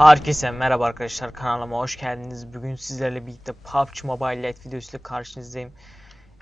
Herkese merhaba arkadaşlar kanalıma hoş geldiniz. Bugün sizlerle birlikte PUBG Mobile Lite videosuyla karşınızdayım.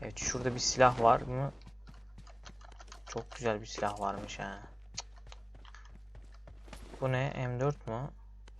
Evet şurada bir silah var mı? Çok güzel bir silah varmış ha. Bu ne? M4 mu?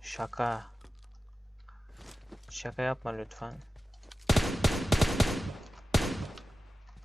Şaka. Şaka yapma lütfen.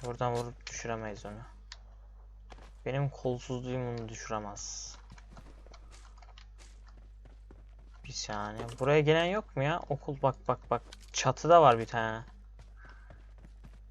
Buradan vurup düşüremeyiz onu. Benim kolsuzluğum onu düşüremez. Bir saniye. Buraya gelen yok mu ya? Okul bak bak bak. Çatıda var bir tane.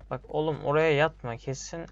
Bak oğlum oraya yatma kesin.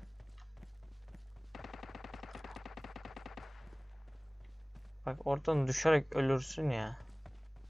Bak oradan düşerek ölürsün ya.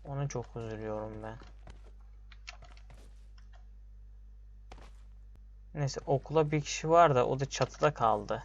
Ona çok üzülüyorum ben. Neyse okula bir kişi var da o da çatıda kaldı.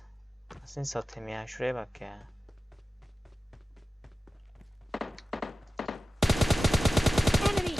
Nasıl satayım ya şuraya bak ya. Enemy!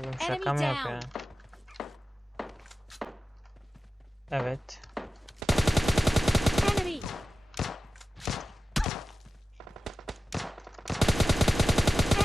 Oğlum Enemy şaka mı yapıyor? Evet. Enemy!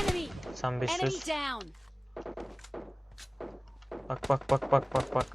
Enemy! Sen bir sus. Bak bak bak bak bak bak.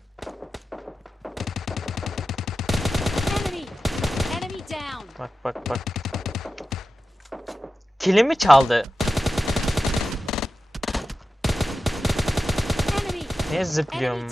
Enemy! Enemy down! Bak bak bak. Kilimi çaldı. Enemy! Niye zıplıyorum?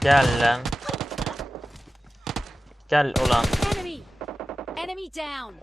Gel lan. Gel ulan.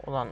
Ulan.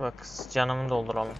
Bak canımı dolduralım.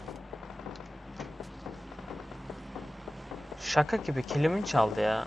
Şaka gibi kilimi çaldı ya.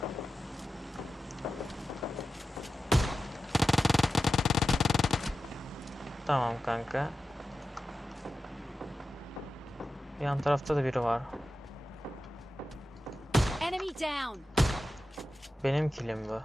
Tamam kanka. Yan tarafta da biri var. Enemy down! Benim kilim bu.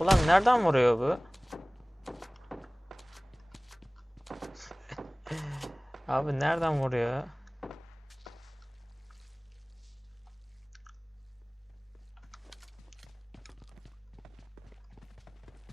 Ulan nereden vuruyor bu? Abi nereden vuruyor?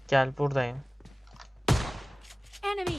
Gel buradayım. Enemy!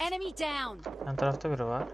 Enemy down! Yan tarafta biri var.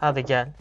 Hadi gel.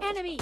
Enemy!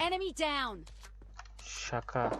Enemy down! Şaka.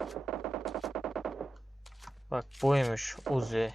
Bak buymuş Uzi.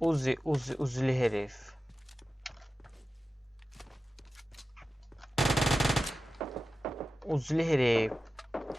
Uzi, Uzi, Uzili herif. Uzili herif.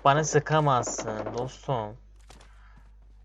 Bana sıkamazsın dostum.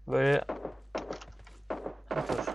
Böyle... Dur.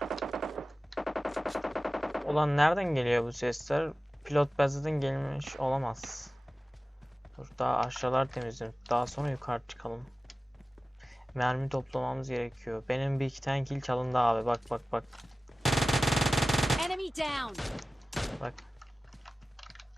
Ulan nereden geliyor bu sesler? Pilot bazadan gelmiş olamaz. Dur daha aşağılar temizledim. Daha sonra yukarı çıkalım. Mermi toplamamız gerekiyor. Benim bir iki tane kill çalındı abi. Bak bak bak. Enemy down! Bak.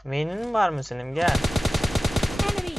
Main'in var mı senin? Gel. Enemy!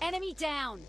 Enemy down!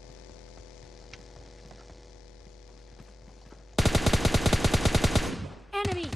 Enemy!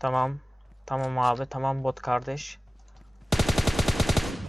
Tamam. Tamam abi. Tamam bot kardeş.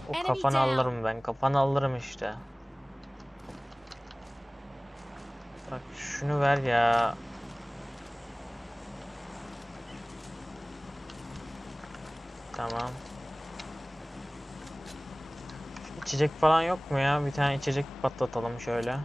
O kafanı alırım ben. Kafanı alırım işte. Bak şunu ver ya. Tamam. İçecek falan yok mu ya? Bir tane içecek patlatalım şöyle.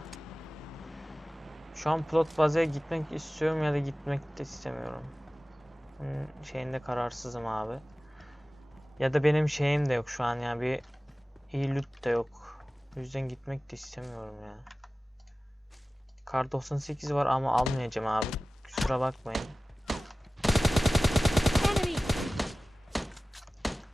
Şu an plot bazaya gitmek istiyorum ya da gitmek de istemiyorum. Hmm, şeyinde kararsızım abi. Ya da benim şeyim de yok şu an ya bir iyi loot da yok. O yüzden gitmek de istemiyorum ya. Kar 98 var ama almayacağım abi. Kusura bakmayın.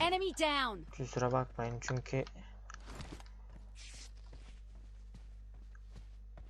Enemy! Down! Kusura bakmayın çünkü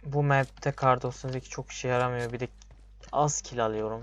bu map'te kar 98 çok işe yaramıyor. Bir de az kill alıyorum.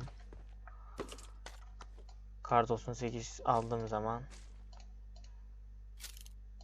Kar 98 aldığım zaman.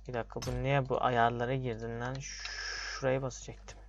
Bir dakika bu niye bu ayarlara girdin lan? Şuraya basacaktım.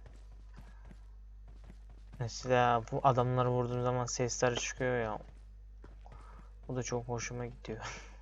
Mesela bu adamları vurduğum zaman sesler çıkıyor ya. O da çok hoşuma gidiyor.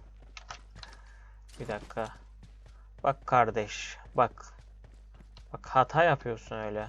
Bir dakika. Bak kardeş, bak. Bak hata yapıyorsun öyle.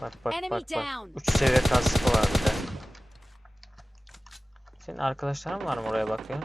Bak bak bak bak. down. 3 seviye kaskı var bir de. Senin arkadaşların var mı oraya bakıyor?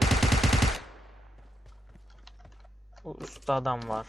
Bu üstte adam var.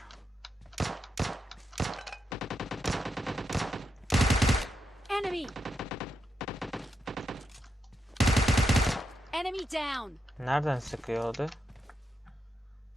Enemy! Enemy down! Nereden sıkıyordu?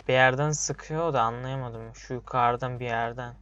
Bir yerden sıkıyor da anlayamadım. Şu yukarıdan bir yerden.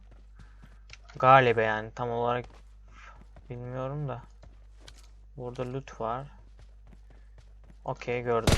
Galiba yani tam olarak bilmiyorum da. Burada loot var. Okey gördüm.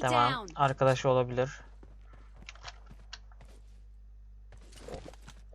Tamam. Arkadaş olabilir.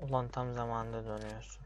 Ulan tam zamanında dönüyorsun.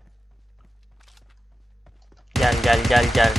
Gel gel gel gel.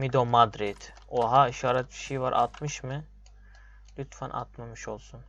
Mido Madrid. Oha işaret bir şey var 60 mı? Lütfen atmamış olsun.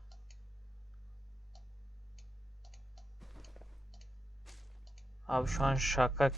Abi şu an şaka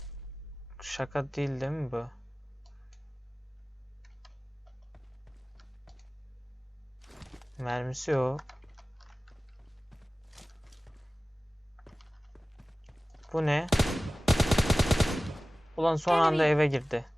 şaka değil değil mi bu? Mermisi yok. Bu ne? Ulan son anda eve girdi.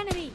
Enemy!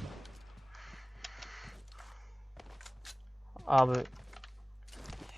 Abi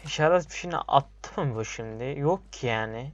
işaret fişini attı mı bu şimdi? Yok ki yani.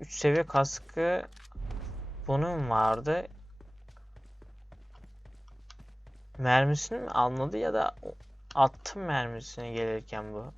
3 seviye kaskı bunun vardı. Mermisini mi almadı ya da attım mermisini gelirken bu.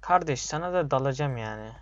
Kardeş sana da dalacağım yani.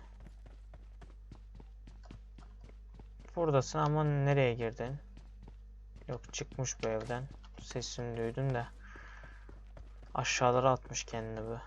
Buradasın ama nereye girdin? Yok çıkmış bu evden. Sesini duydum da. Aşağılara atmış kendini bu.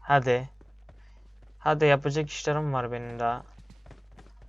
Hadi. Hadi yapacak işlerim var benim daha.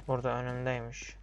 Burada önümdeymiş.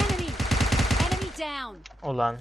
Enemy! Enemy down! Ulan.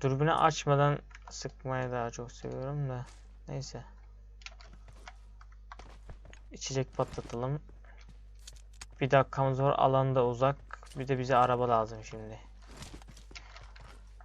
Dürbünü açmadan sıkmayı daha çok seviyorum da. Neyse. İçecek patlatalım. Bir dakikamız var. Alanda uzak. Bir de bize araba lazım şimdi.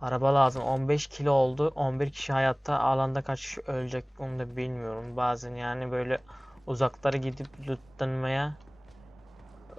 Araba lazım. 15 kilo oldu. 11 kişi hayatta. Alanda kaç kişi ölecek onu da bilmiyorum. Bazen yani böyle uzaklara gidip lootlanmaya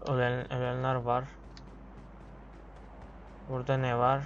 ölen, ölenler var. Burada ne var?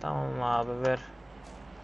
Tamam abi ver.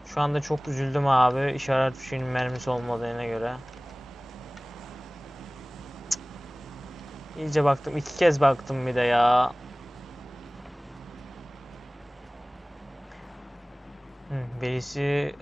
Şu anda çok üzüldüm abi. İşaret fişinin mermisi olmadığına göre. İyice baktım. iki kez baktım bir de ya. Hı, birisi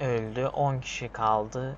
öldü. 10 kişi kaldı.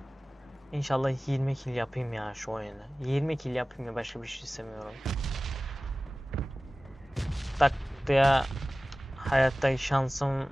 İnşallah 20 kill yapayım ya şu oyunu. 20 kill yapayım ya başka bir şey istemiyorum. Tak diye hayattaki şansım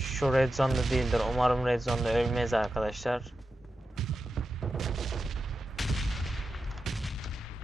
şu red zone'da değildir. Umarım red zone'da ölmeyiz arkadaşlar.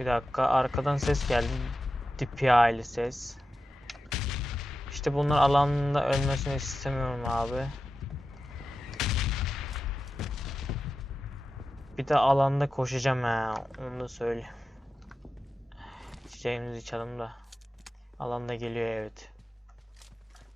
Bir dakika arkadan ses geldi. DPI'li ses. İşte bunlar alanında ölmesini istemiyorum abi. Bir de alanda koşacağım ha. Onu da söyleyeyim. İçeceğimizi içelim da. Alanda geliyor evet.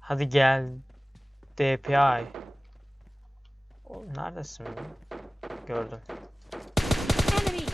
Hadi gel. DPI. Oğlum neredesin? Gördüm. Enemy!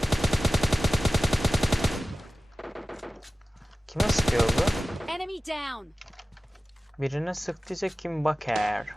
Kime sıkıyor bu? Enemy down! Birine sıktıysa kim bakar?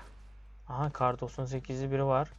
Aha kar 98'li biri var.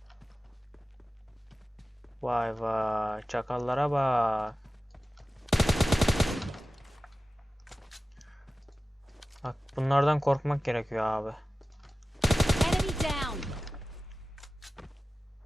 Vay vay çakallara bak. Bak bunlardan korkmak gerekiyor abi.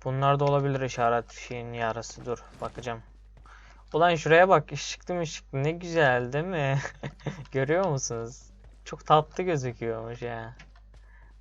Bunlar da olabilir işaret fişeğinin yarısı. Dur bakacağım. Ulan şuraya bak ışıklı mışıklı ne güzel değil mi? Görüyor musunuz? Çok tatlı gözüküyormuş ya.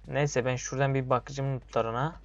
Neyse ben şuradan bir bakacağım notlarına.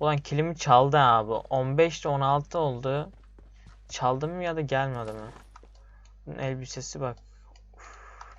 Ulan kilimi çaldı abi. 15'te 16 oldu. Çaldı mı ya da gelmedi mi? Elbisesi bak.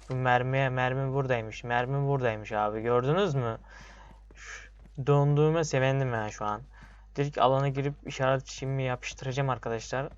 Bu mermiye mermi buradaymış. Mermi buradaymış abi. Gördünüz mü? Donduğuma sevindim ya şu an. Direkt alana girip işaret çimimi yapıştıracağım arkadaşlar.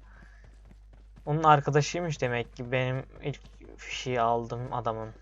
Onun arkadaşıymış demek ki benim ilk fişi aldım adamın.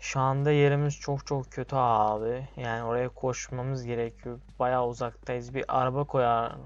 Şu anda yerimiz çok çok kötü abi. Yani oraya koşmamız gerekiyor. Bayağı uzaktayız. Bir araba koyar.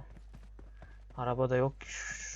Araba da yok ki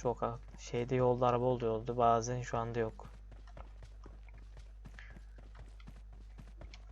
sokak. Şeyde yolda araba oluyordu. Bazen şu anda yok.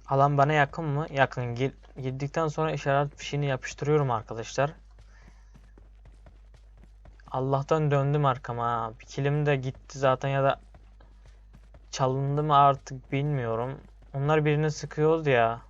Alan bana yakın mı? Yakın. Gir, girdikten sonra işaret fişini yapıştırıyorum arkadaşlar. Allah'tan döndüm arkama. ha. Bir kilim de gitti zaten ya da çalındı mı artık bilmiyorum. Onlar birini sıkıyordu ya.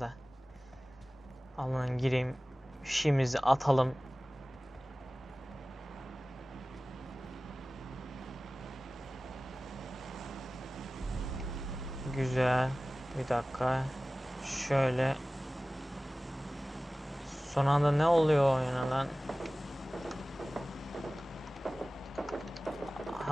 Da. Allah'ın gireyim. Fişimizi atalım. Güzel. Bir dakika. Şöyle. Son anda ne oluyor oyuna lan?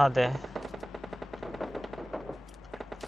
Hadi.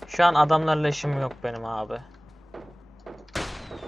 Şu an adamlarla işim yok benim abi.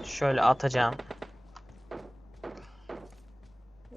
Şöyle atacağım.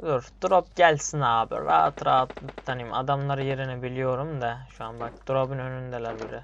Dur, drop gelsin abi. Rahat rahat tanıyayım. Adamları yerini biliyorum da. Şu an bak drop'un önündeler biri.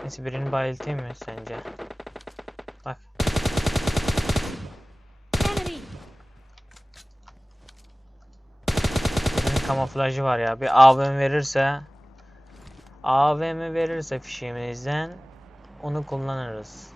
Neyse birini bayıltayım mı sence? Bak. Enemy! Birinin kamuflajı var ya. Bir AVM verirse AVM verirse fişimizden onu kullanırız.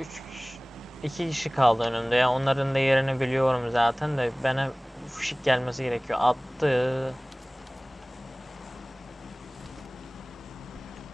3 2 kişi kaldı önümde ya. Onların da yerini biliyorum zaten de bana fişik gelmesi gerekiyor. Attı.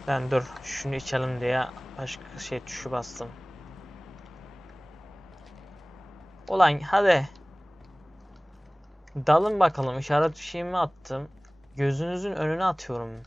Ben dur şunu içelim diye başka şey tuşu bastım. Ulan hadi. Dalın bakalım işaret fişeğimi attım. Gözünüzün önüne atıyorum.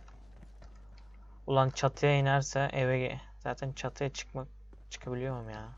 Ulan çatıya inerse eve zaten çatıya çıkmak çıkabiliyorum ya.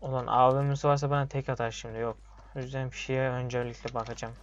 Ulan AVM'si varsa bana tek atar şimdi yok. O yüzden fişeğe öncelikle bakacağım.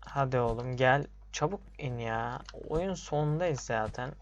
Hadi oğlum gel. Çabuk in ya. Oyun sonundayız zaten.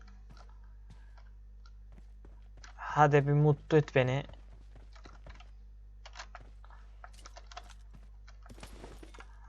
Hadi bir mutlu et beni.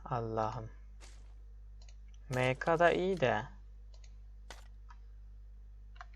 Allah'ım. MK da iyi de.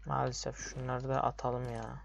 Maalesef şunları da atalım ya.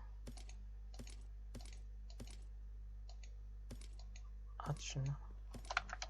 At şunu.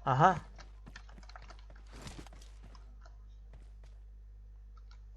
Aha.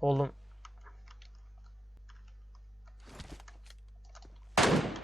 Oğlum. Enemy!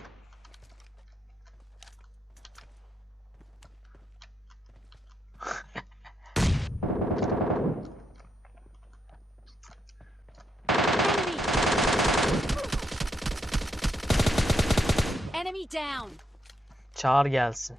Çağır gelsin.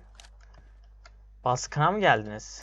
Baskına mı geldiniz?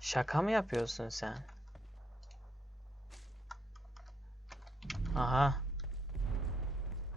Şaka mı yapıyorsun sen? Aha.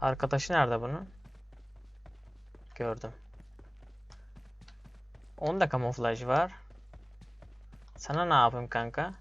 Arkadaşı nerede bunun? Gördüm. Onda kamuflaj var. Sana ne yapayım kanka?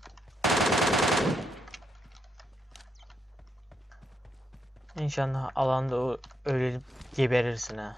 İnşallah alanda öyle geberirsin ha.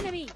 Enemy!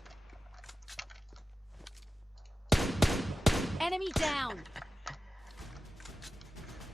Enemy down!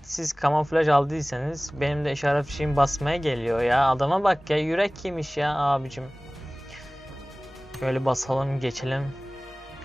Siz kamuflaj aldıysanız benim de işaret fişeğim basmaya geliyor ya. Adama bak ya yürek yemiş ya abicim. Şöyle basalım geçelim.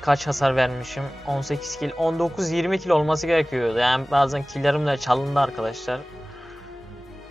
Kaç hasar vermişim? 18 kill. 19-20 kill olması gerekiyordu. Yani bazen killerim de çalındı arkadaşlar.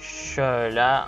Şöyle.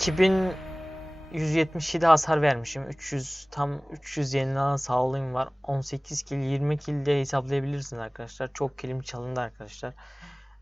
2177 hasar vermişim. 300 tam 300 yenilenen sağlığım var. 18 kill 20 kill de hesaplayabilirsiniz arkadaşlar. Çok killim çalındı arkadaşlar.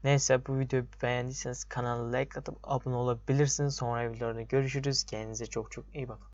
Neyse bu videoyu beğendiyseniz kanala like atıp abone olabilirsiniz. Sonra videolarda görüşürüz. Kendinize çok çok iyi bakın.